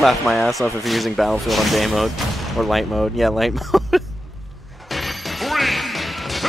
laugh my ass off if you're using Battlefield on day mode or light mode. Yeah, light mode. Three, two,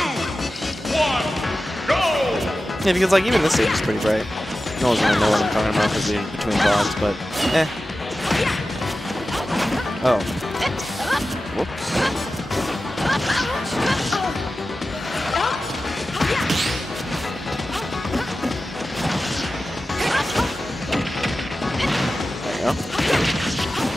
one, go! yeah, because like even this stage is pretty bright. No one's gonna know what I'm talking about because they're between vlogs, but eh. Oh. Whoops.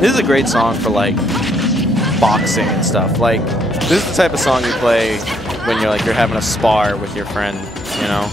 This is a great song for like boxing and stuff. Like this is the type of song you play when you're like you're having a spar with your friend. You know,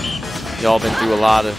you all been through a lot of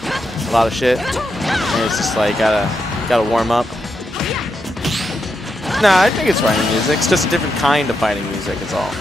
a lot of shit, and it's just like gotta gotta warm up. Nah, I think it's fighting music. It's just a different kind of fighting music. It's all.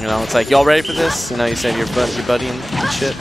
You know, it's like y'all ready for this? You know, you said your your buddy and shit.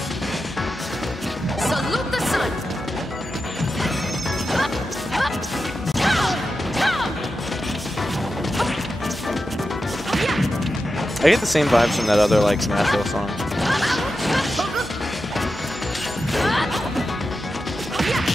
I get the same vibes from that other like Smashville song.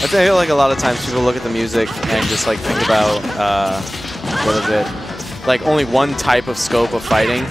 I feel like a lot of times people look at the music and just like think about uh, what is it? Like only one type of scope of fighting,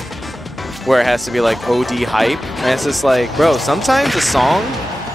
where it has to be like OD hype, and it's just like, bro, sometimes a song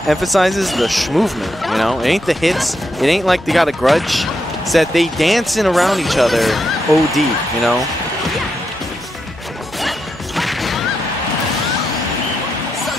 emphasizes the movement. You know, it ain't the hits. It ain't like they got a grudge. It's that they dancing around each other OD. You know.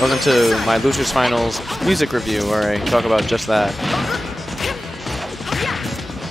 Welcome to my Losers Finals music review, where I talk about just that.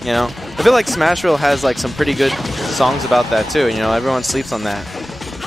You know, I feel like Smashville has like some pretty good songs about that too. You know, everyone sleeps on that,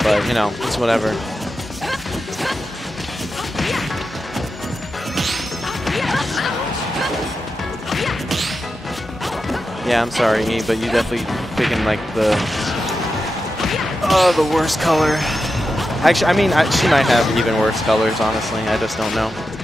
but you know, it's whatever. Yeah, I'm sorry, but you definitely picking like the oh the worst color. Actually, I mean, I, she might have even worse colors. Honestly, I just don't know.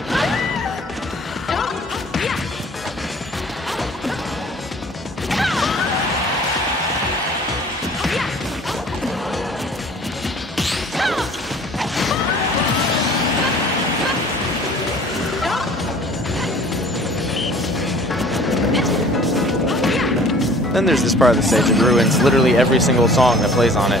Then there's this part of the stage that ruins literally every single song that plays on it.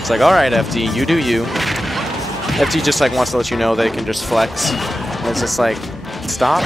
It's like, all right, FD, you do you. FD just like wants to let you know that they can just flex. And it's just like, stop.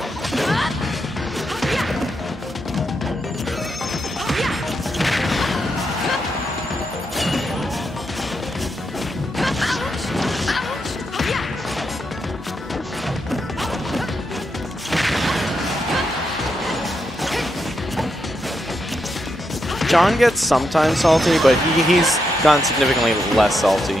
John gets sometimes salty, but he, he's gotten significantly less salty.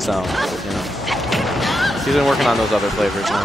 So, you know. He's been working on those other flavors now.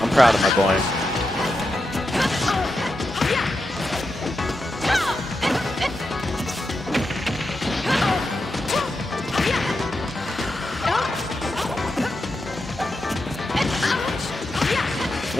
I'm proud of my boy.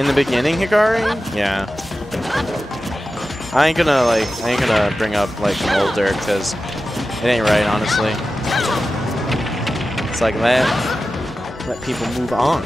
In the beginning, Hikari? Yeah. I ain't gonna like I ain't gonna bring up like old Dirk because it ain't right, honestly. It's like let let people move on.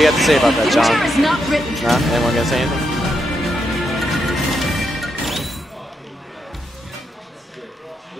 Do you have to say about that, John? written. Anyone gonna say anything?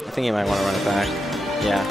I think you might want to run it back. Yeah.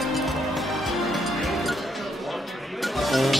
Mm.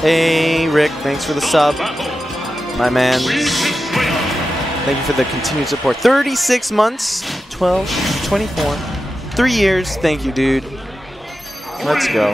Hey, Rick, thanks for the sub. My man. Thank you for the continued support. 36 months, 12, 24, three years. Thank you, dude. Let's go.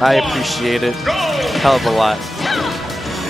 I appreciate it. Hell of a lot.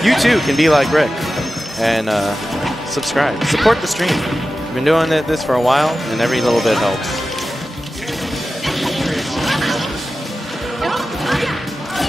You too can be like Rick and uh, subscribe. Support the stream. I've been doing this for a while, and every little bit helps.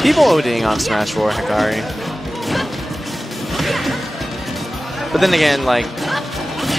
People ODing on Smash 4, Hikari. But then again, like,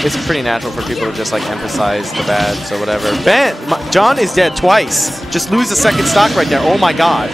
it's pretty natural for people to just like emphasize the bad, so whatever. Ben, my, John is dead twice. Just lose the second stock right there. Oh my god.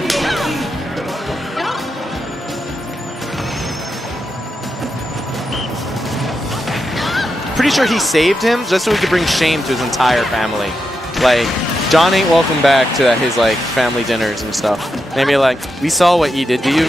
Pretty sure he saved him just so he could bring shame to his entire family. Like, John ain't welcome back to his like family dinners and stuff. Maybe like, we saw what he did to you,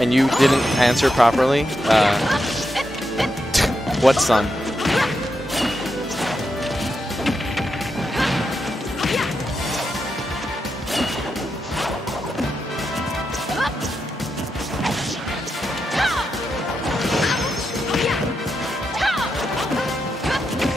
and you didn't answer properly. Uh, what son?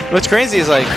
What's crazy is like,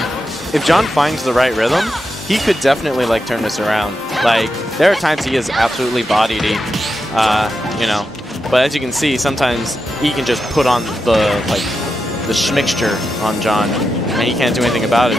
if John finds the right rhythm, he could definitely like turn this around. Like, there are times he is absolutely bodied, uh, you know. But as you can see, sometimes he can just put on the like the schmixture on John, and he can't do anything about it.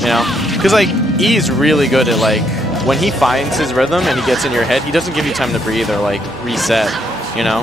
You know, because like E is really good at like when he finds his rhythm and he gets in your head, he doesn't give you time to breathe or like reset. You know.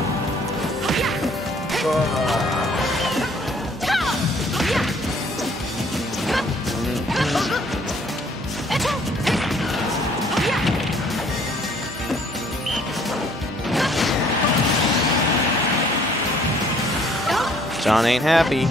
John ain't happy.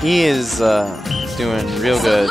He is uh, doing real good.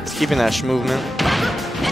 He's keeping that movement.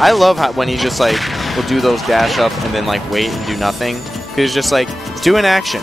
I love how when he just like will do those dash up and then like wait and do nothing. It's just like do an action.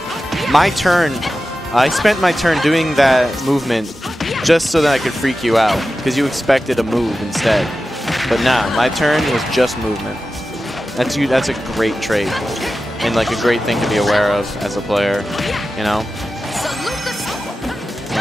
My turn. I spent my turn doing that movement just so that I could freak you out because you expected a move instead. But nah, my turn was just movement. That's you. That's a great trait and like a great thing to be aware of as a player. You know.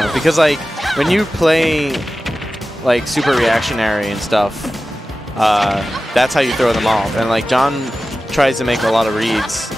Know, because like when you play like super reactionary and stuff, uh, that's how you throw them off. And like John tries to make a lot of reads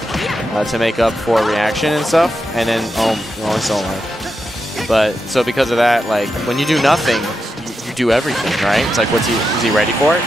uh, to make up for reaction and stuff, and then oh, well, it's all. But so because of that, like when you do nothing, you, you do everything, right? It's like, what's he? Is he ready for it?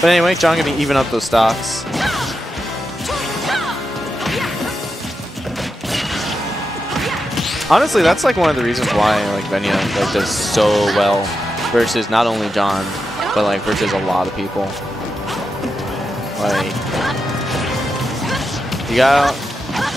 But anyway, John gonna even up those stocks. Honestly, that's like one of the reasons why like Venia like does so well versus not only John, but like versus a lot of people. Like you got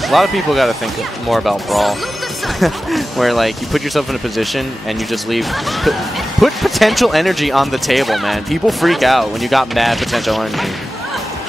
a lot of people got to think more about brawl, where like you put yourself in a position and you just leave. Put, put potential energy on the table, man. People freak out when you got mad potential energy.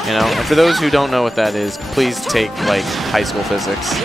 You know, and for those who don't know what that is, please take like high school physics.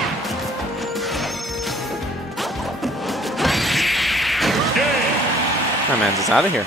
My man's just out of here.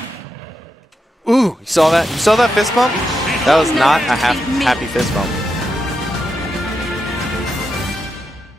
Ooh, you saw that? You saw that fist bump? That was not a half happy fist bump.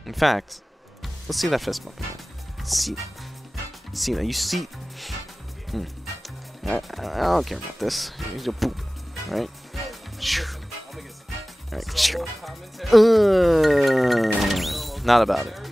In fact, let's see that fist bump. again. See, see that? You see? Hmm. I, I I don't care about this. You just boop, right? Right. Uh, not about it.